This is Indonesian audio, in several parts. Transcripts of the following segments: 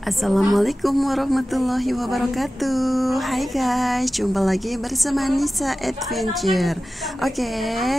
Assalamualaikum warahmatullahi wabarakatuh. Hai guys, jumpa lagi bersama Nisa Adventure. Oke,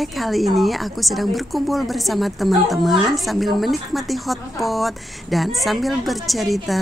kali ini aku sedang berkumpul bersama teman-teman Sambil menikmati hotpot Dan sambil bercerita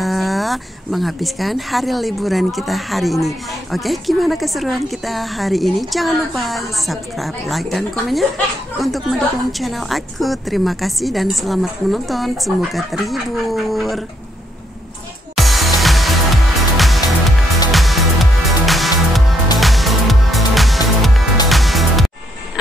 Menghabiskan hari liburan kita hari ini. Oke, gimana keseruan kita hari ini? Jangan lupa subscribe, like, dan komennya Untuk mendukung channel aku. Terima kasih dan selamat menonton. Semoga terhibur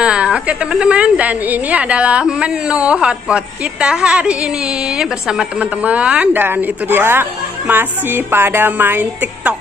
Nah, oke teman-teman dan ini adalah menu hotpot kita hari ini bersama teman-teman dan itu dia masih pada main TikTok.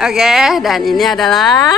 Oke, dan ini adalah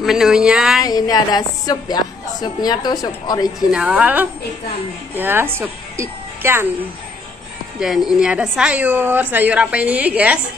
menunya ini ada sup ya. Supnya tuh sup original. Ikan. Ya, sup ikan. Dan ini ada sayur. Sayur apa ini, guys?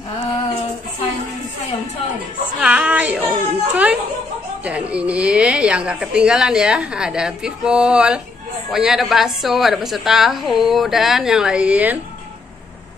Uh, sayang sayang coy. sayur coy dan ini yang gak ketinggalan ya ada beef ball pokoknya ada bakso ada bakso tahu dan yang lain.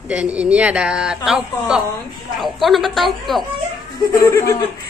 Dan ini ada taupok taupok nama taupok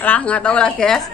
lah nggak tahu lah guys.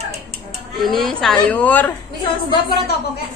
Ini sayur. Ya.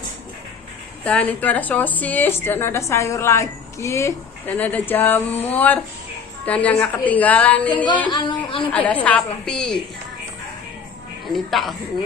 dan itu ada sosis dan ada sayur lagi dan ada jamur. Dan yang gak ketinggalan ini anu anu ada sapi ini tahu.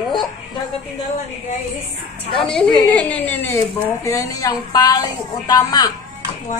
Gak ketinggalan guys. dan ini nih nih nih nih ini. Yang paling utama.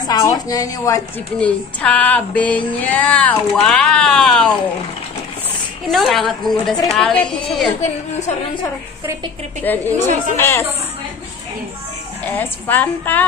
Sausnya ini wajib nih. Cabenya. Wow. Ini sangat menggoda sekali. unsur keripik keripik. dan ini es. es Fanta.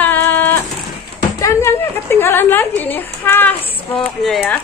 Dan yang ketinggalan lagi ini khas pokoknya ya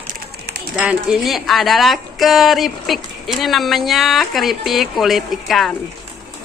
dan ini adalah keripik. Ini namanya keripik kulit ikan.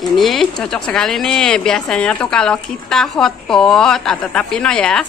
Ini cocok sekali nih. Biasanya tuh kalau kita hotpot atau tapino ya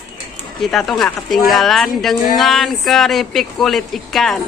kita tuh nggak ketinggalan dengan keripik kulit ikan.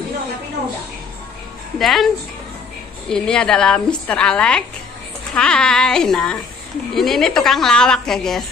Dan ini adalah Mr. Alek. Hai. Nah ini nih tukang lawak ya guys.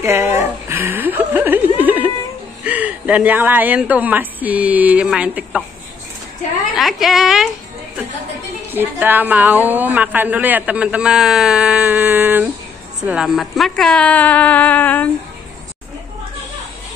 Oke. Dan yang lain tuh masih main TikTok. Oke. Kita mau makan dulu ya teman-teman. Selamat makan.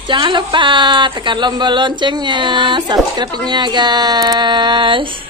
Jangan lupa tekan tombol loncengnya, subscribe-nya guys.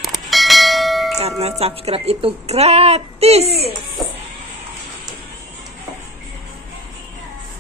Karena subscribe itu gratis.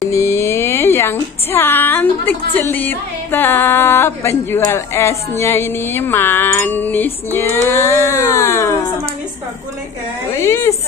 Ini yang cantik jelita penjual esnya ini manisnya. Semanis guys.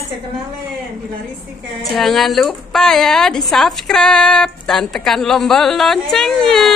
Jangan lupa ya di subscribe dan tekan tombol loncengnya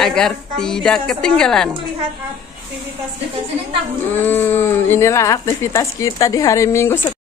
agar tidak ketinggalan. Lihat aktivitas kita Hmm, inilah aktivitas kita di hari Minggu.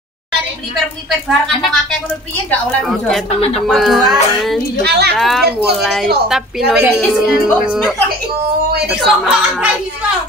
Oke akeh ngono piye ndak oleh teman-teman, kita mulai bersama.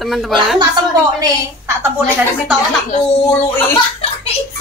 Teman-teman. tak tembok nih, tak tembok nih dari situ tak pulu iki.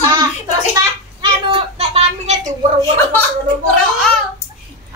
Ah, terus tak anu pamine diwer-wer.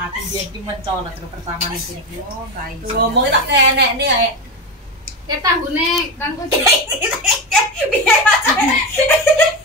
aku dia di mencolot terus pertama nih sini oh nggak iso. Ngomong tak kenek nih ae. Ya tahune kan macane?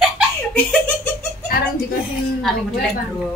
arang dikasih ada gue model bang. bro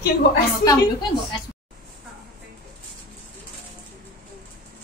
Ki mbok es. Tahu nggak es.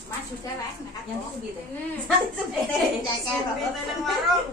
Masuk cewek, Yang itu gitu. Ini. Nang warung.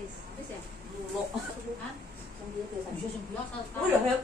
Habis ya? Muluk. Hah? Bisa sing biasa. Udah ya.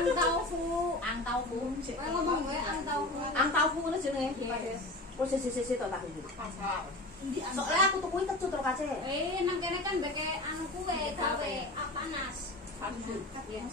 Ang taufu, ang taufu. Kowe ngomong gue ang taufu. Ang taufu ngono jenenge. Oh sisi-sisi to tak iki. Soalnya aku tuku itu terus kace. Eh, nang kene kan beke anu kue gawe panas.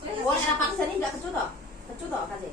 Wong era paksa ini ndak kecut to? Kecut to kace.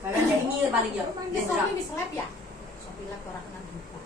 Kalian dari nyir paling yo. Wis kopi wis lep ya? Sopi lep ora kena buka.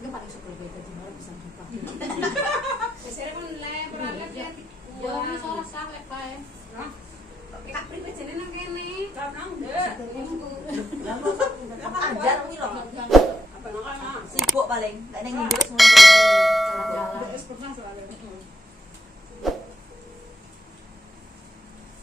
Ini paling sepuluh beda di malam bisa buka. Biasanya kan lep ora lep ya. Yo wis ora sah lep kae. Kak priwe jene nang kene? Nang ndek. Apa ajar kuwi lho. Apa namanya? Sibuk paling. Nek ning Indo semua. Wis pernah soalnya.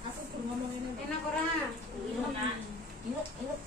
Aku pun ngomong ini. Enak ora? Ingat, ingat.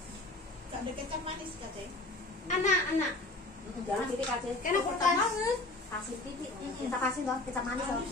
Gak ada kecap manis. Anak, anak. Jangan titik. Kena. Kasih titik. Kita kasih toh kecap manis toh.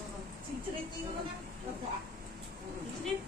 Kan.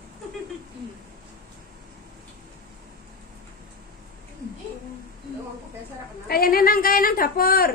Kayak nenang kayak nang dapur.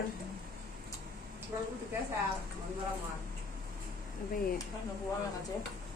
Apa ya? Kan.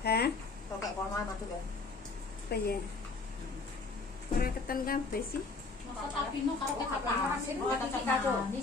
Hah? Ya. Apa ya? Ora ketan kabeh sih. Oh, nang. Ya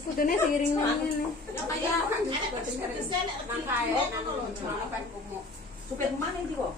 Supir kok?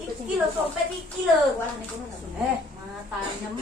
Hah? Iki lho sopet iki lho. Wala nek kono lho. Eh, mata nyem.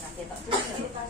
Nah, ketok juga.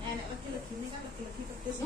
Enak lagi-lagi ini kan lagi-lagi pedes.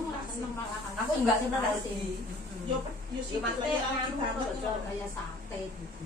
Aku enggak seneng sih. Yo yo sih lagi lagi banget. kayak sate gitu.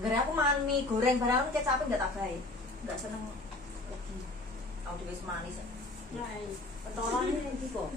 Gara aku makan mie goreng barang aku kecapnya enggak tak baik. Enggak seneng lagi. Aku juga manis. Pentolan ini iki kok.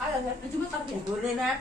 Ayo. Nah, cuma tapi Digoreng nak.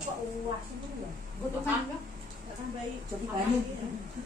Kok uas itu ya? Jadi banyak.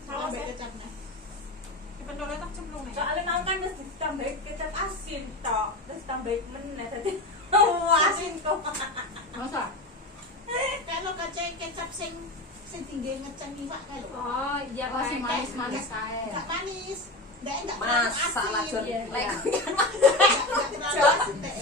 Sama baik kecapnya. Pentolnya tak cemplung. Soalnya mau kan terus kecap asin tok, terus tambahin meneh tadi. asin kok. Masa? Kalau kacang kecap sing sing tinggi ngeceng iwak lho. Oh, iya Oh, masih kayak- manis-manis kae. Enggak manis. Enggak enggak asin. lah Jon. Lek iya. Enggak terlalu asin teh.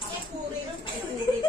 Kayak kurir, kayak kurir.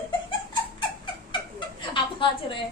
apa cere?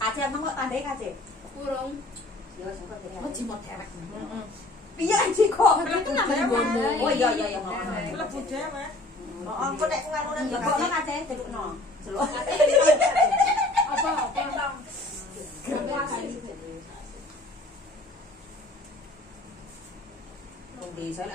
Kace Ya. Oh, cimot. Piye anjing kok? Itu namanya. Oh iya iya iya. Lebu dewe. Oh, engko nek ngono kok nang kace delokno. Delok. Apa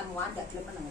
amuan gak gelem nang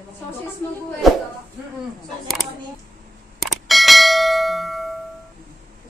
emang wong. Sosis mau gue. Heeh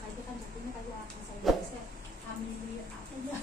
Kayak kan jadinya kayak bahasa Inggrisnya. Family apa ya?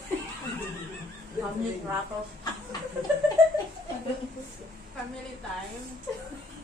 100. family time.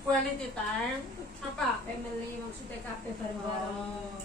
Quality time. Apa? Family maksudnya kafe bareng-bareng. Oh.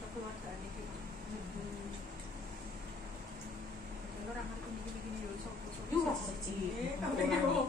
Kekeluargaan iki. Ora ngerti gini-gini yo sopo-sopo. Yo ora ngerti. Eh, kabeh yo.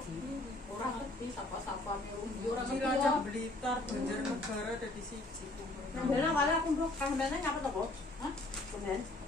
Ora ngerti sapa-sapa yo ora ngerti. Cilacap Blitar, Banjarnegara dadi siji kumur. Bener wala aku nyapa to kok? Hah? Kemen.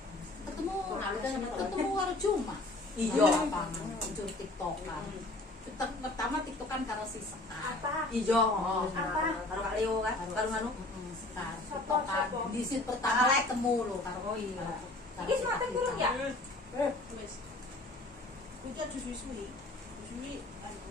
Sama ketemu karo Juma. Iya. Lapangan, muncul TikTok kan. Kita- Pertama TikTokan karo si Sekar. Iya, heeh. Apa? Karo Kak Leo kan, karo anu. Heeh, Sekar. TikTokan. Di sit pertama ketemu lo karo Oh iya. si semakin turun ya? Wes. Kuwi aja suwi-suwi. Suwi anu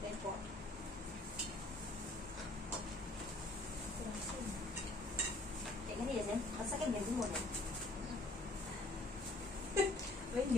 tempor. Kayak gini ya, Sen. Rasanya kayak gini mau deh.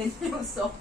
Pengen nyusok.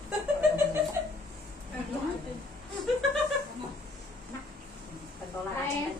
Pentolan.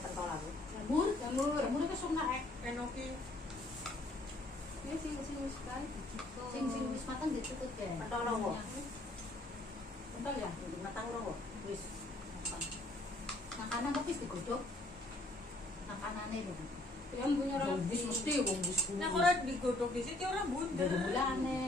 Jamur, jamur, Ini sing sing wis matang ya. Ya. Matang kok. Wis. Makanan tapi wis digodhog. Makanane. Yang punya Wong wis mesti wong wis. Nek ora digodhog di situ ora bundel. Dari bulane.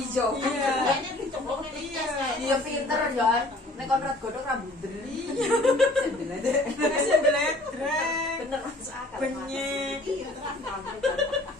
Ijo. Iya. Kayaknya Iya. Iya pinter ya. Nek kontrak godhog ra bunder. Sendel aja. Nasi bledrek. Bener masuk akal. Benyek. Iya,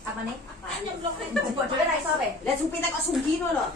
Apa nih? Nyemplung nek Jebok dhewe ra iso ae. Lah supine kok sugino lho.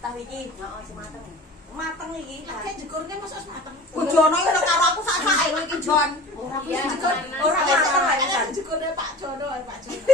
Tahu iki, heeh sing mateng. Mateng iki. Lagi jegur kan masuk mateng. Bojono iki ora karo aku sak lho iki Jon. Ora jegur. panas. Ora mateng ae kan. Jegurnya Pak Jono, Pak Jono.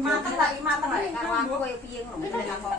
Mateng lah iki mateng ae karo aku koyo piye ngono. Bener kok.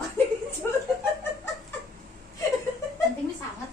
Penting wis sangat.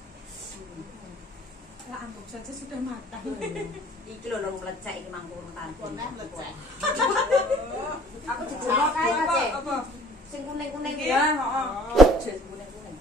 Lah anggap saja sudah matang. Iki lho lho mlecek iki. Pokoknya melecek. Aku dijono kae aja. Apa? sing kuning kuning ya oh kuning kuning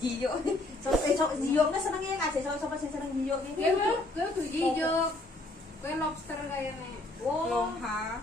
jiyo so sesok jiyo nggak seneng ya nggak sesok sama sih seneng jiyo gitu gue gue tuh jiyo gue lobster kayaknya wow ha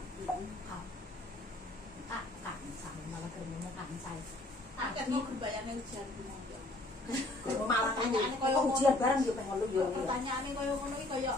Kok malah tanyaane koyo ngono. Kok ujian bareng yo pengen lu yo. Pertanyaane koyo ngono iki koyo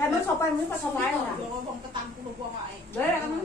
Kamu sapa yang pas sapa ae lah. wong petang puluh wong ae. Gak kamu.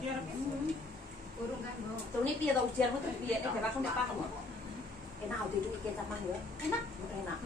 Ya Urung kan. Tuh ini piye to ujianmu tuh piye? Eh, aku nek paham. Enak udah itu kecap mah ya. Enak. Enak.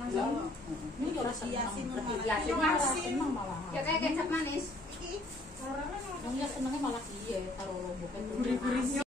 Ini yo hiasin Lebih malah. Ya kayak kecap manis. Iki Yang ya senengnya malah iya kalau lombok itu.